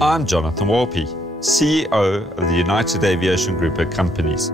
I'm Jonathan Wolpe, CEO of the United Aviation Group of companies.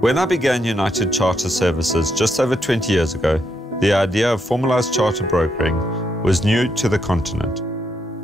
When I began United Charter Services just over 20 years ago, the idea of formalized charter brokering was new to the continent.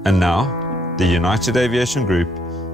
And now, the United Aviation Group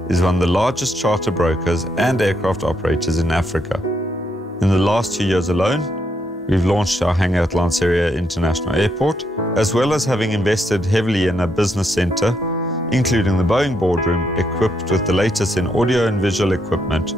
is one of the largest charter brokers and aircraft operators in Africa. In the last two years alone, we've launched our hangar at Lanseria International Airport, as well as having invested heavily in a business center, including the Boeing boardroom equipped with the latest in audio and visual equipment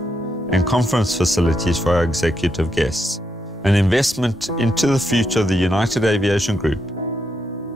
and conference facilities for our executive guests. An investment into the future of the United Aviation Group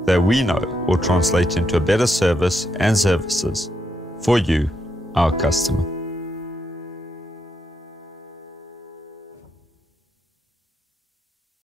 that we know will translate into a better service and services for you, our customer.